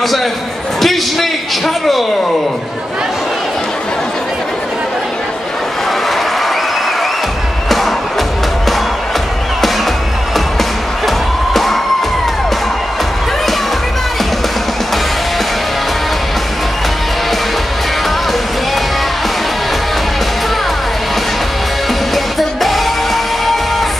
název Disney Channel.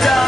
자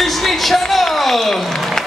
Disney Channel.